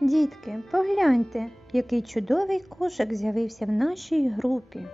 Дітки, погляньте, який чудовий кошик з'явився в нашій групі.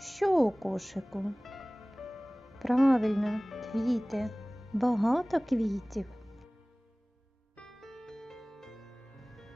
Що у кошику? Правильно, квіти, багато квітів.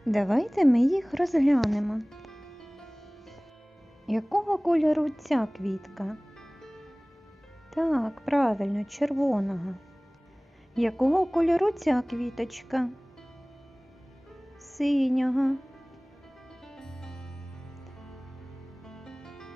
Давайте ми їх розглянемо. Якого кольору ця квітка? Так, правильно, червоного. Якого кольору ця квіточка? Синього.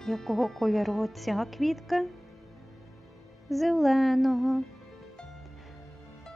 Якого кольору ця квітка? Зеленого.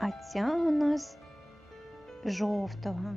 А ця у нас жовтого.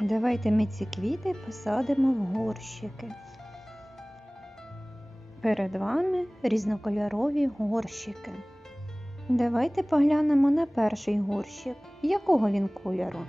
Давайте ми ці квіти посадимо в горщики. Перед вами різнокольорові горщики. Давайте поглянемо на перший горщик. Якого він кольору?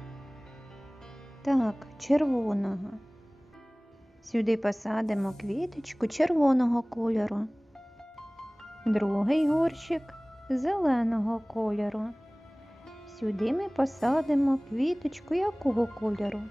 Так, червоного. Сюди посадимо квіточку червоного кольору. Другий горщик зеленого кольору. Сюди ми посадимо квіточку якого кольору?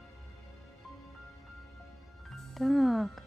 Так,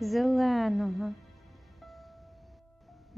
зеленого.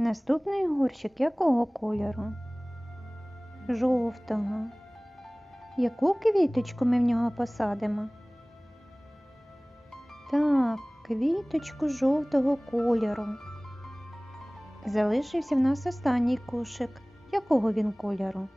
Наступний горщик якого кольору? Жовтого. Яку квіточку ми в нього посадимо? Так, квіточку жовтого кольору. Залишився в нас останній кошик. Якого він кольору?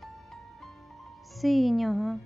Синього.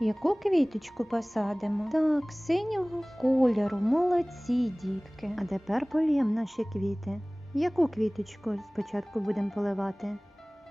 Яку квіточку посадимо? Так, синього кольору, молодці дітки. А тепер поліємо наші квіти. Яку квіточку спочатку будемо поливати?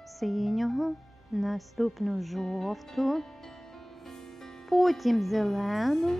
Синього, наступну жовту, потім зелену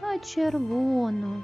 та червону.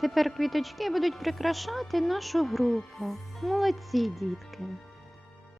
Тепер квіточки будуть прикрашати нашу групу. Молодці, дітки!